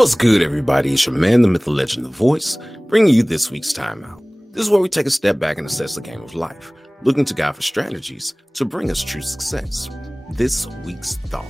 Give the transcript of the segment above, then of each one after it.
What's good, everybody? It's your man, the myth, the legend, the voice, bringing you this week's timeout. This is where we take a step back and assess the game of life, looking to God for strategies to bring us true success. This week's thought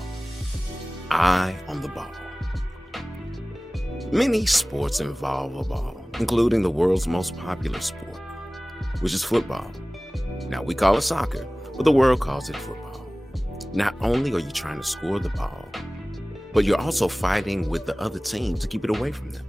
Eye on the ball. Many sports involve a ball, including the world's most popular sport, which is football. Now, we call it soccer, but the world calls it football. Not only are you trying to score the ball, but you're also fighting with the other team to keep it away from them.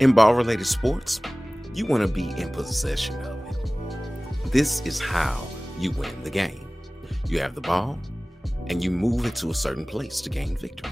In ball related sports, you want to be in possession of it. This is how you win the game. You have the ball and you move it to a certain place to gain victory.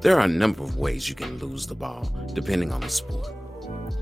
There are a number of ways you can lose the ball depending on the sport.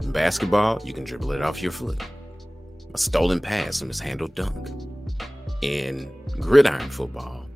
In basketball, you can dribble it off your foot. A stolen pass and mishandled dunk. In gridiron football,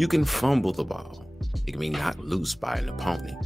you can fumble the ball. It can be knocked loose by an opponent,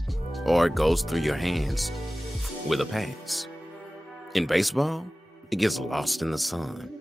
or it goes through your hands with a pass. In baseball, it gets lost in the sun,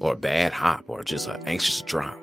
or a bad hop, or just an anxious drop.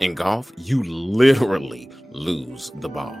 In golf, you literally lose the ball.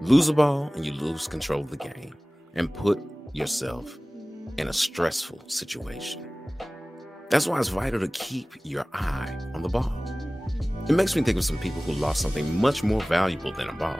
Lose a ball and you lose control of the game and put yourself in a stressful situation. That's why it's vital to keep your eye on the ball. It makes me think of some people who lost something much more valuable than a ball.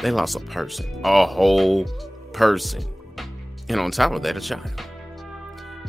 They lost a person, a whole person. And on top of that, a child.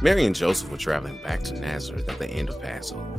Mary and Joseph were traveling back to Nazareth at the end of Passover.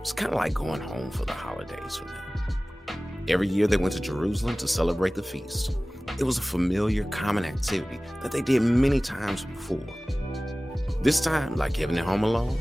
It's kind of like going home for the holidays for them. Every year they went to Jerusalem to celebrate the feast. It was a familiar, common activity that they did many times before. This time, like Kevin at Home Alone,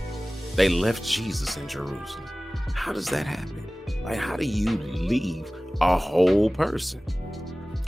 they left Jesus in Jerusalem. How does that happen? Like, how do you leave a whole person?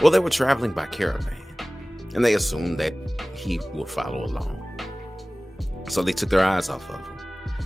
Well, they were traveling by caravan, and they assumed that he would follow along. So they took their eyes off of him.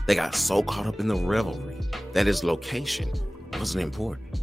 They got so caught up in the revelry that his location wasn't important.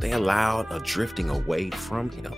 They allowed a drifting away from him.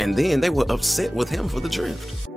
And then they were upset with him for the drift.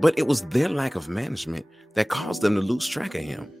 But it was their lack of management that caused them to lose track of him.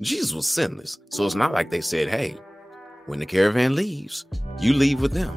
Jesus was sinless. So it's not like they said, hey, when the caravan leaves, you leave with them.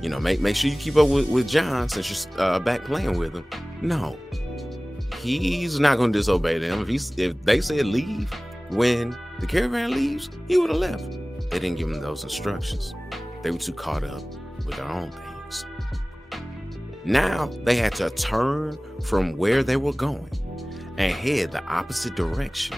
You know, make make sure you keep up with, with John since you're uh, back playing with him. No, he's not going to disobey them. If he's if they said leave when the caravan leaves, he would have left. They didn't give him those instructions. They were too caught up with their own things. Now they had to turn from where they were going and head the opposite direction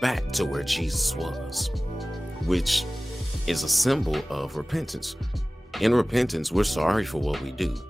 back to where Jesus was, which is a symbol of repentance. In repentance, we're sorry for what we do,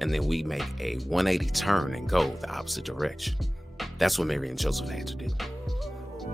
and then we make a 180 turn and go the opposite direction. That's what Mary and Joseph had to do.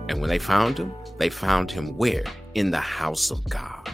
And when they found him, they found him where? In the house of God.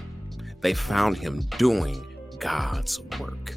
They found him doing God's work.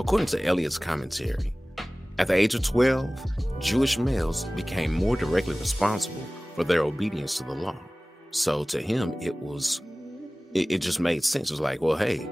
According to Ellicott's commentary, at the age of 12, Jewish males became more directly responsible for their obedience to the law. So to him, it was, it, it just made sense. It was like, well, hey,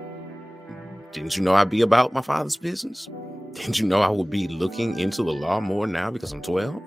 didn't you know I'd be about my father's business? Didn't you know I would be looking into the law more now because I'm 12?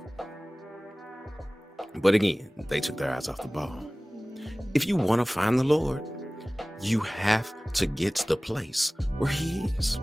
But again, they took their eyes off the ball. If you want to find the Lord, you have to get to the place where He is.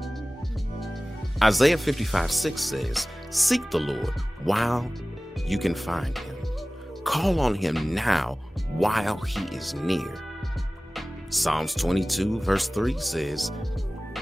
Isaiah 55 6 says, Seek the Lord while you can find Him. Call on him now while he is near. Psalms 22, verse 3 says,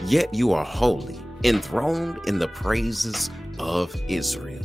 Yet you are holy, enthroned in the praises of Israel.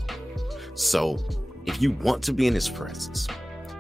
So, if you want to be in his presence,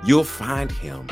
you'll find him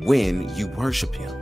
when you worship him.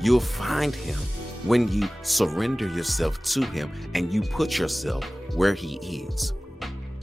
You'll find him when you surrender yourself to him and you put yourself where he is.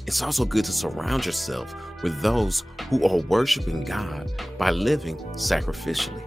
It's also good to surround yourself with those who are worshiping God by living sacrificially,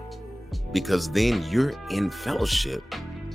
because then you're in fellowship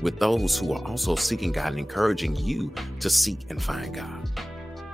with those who are also seeking God and encouraging you to seek and find God.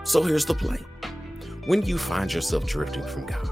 So here's the play when you find yourself drifting from God,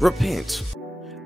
repent,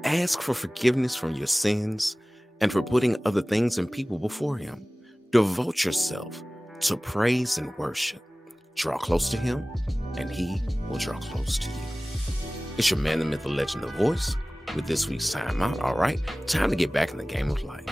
ask for forgiveness from your sins and for putting other things and people before Him. Devote yourself to praise and worship. Draw close to Him, and He will draw close to you. It's your man, the myth, the legend, the voice with this week's time out. All right, time to get back in the game of life.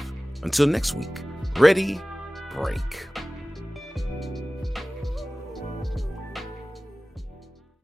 Until next week, ready, break.